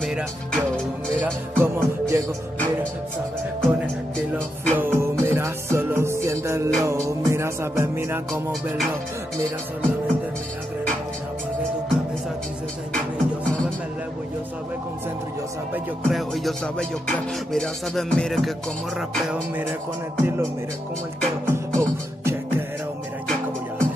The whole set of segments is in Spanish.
mira, yo, mira cómo llego, mira, sabes, con estilo flow, mira, solo siéntelo, mira, sabes, mira cómo verlo, mira, solamente mira, creo, mira, porque tu cabeza dice señor, y yo sabes, me elevo, yo sabes, concentro, yo sabes, yo creo, y yo sabes, yo creo, mira, sabes, mire que como rapeo, mire con estilo, mire como el teo,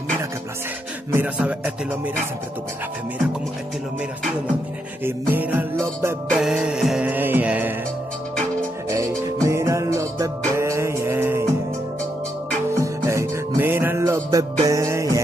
mira qué placer, mira, sabes, estilo, mira, siempre tuve la fe, mira como estilo, mira, estilo, mire, y mira los bebés. Ey, mira los bebés. Ey, mira los bebés.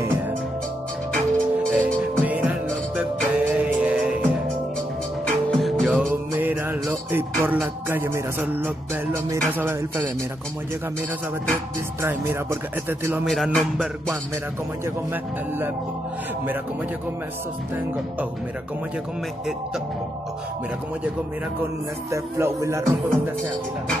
Míralo y por la calle, mira, solo velo, mira, sabe el fede, mira cómo llega, mira, sabe te distrae, mira, porque este estilo, mira, number one, mira cómo llego, me elevo, mira cómo llego, me sostengo, oh, mira cómo llego, me hito, oh, oh, mira cómo llego, mira con este flow y la rompo donde sea, y.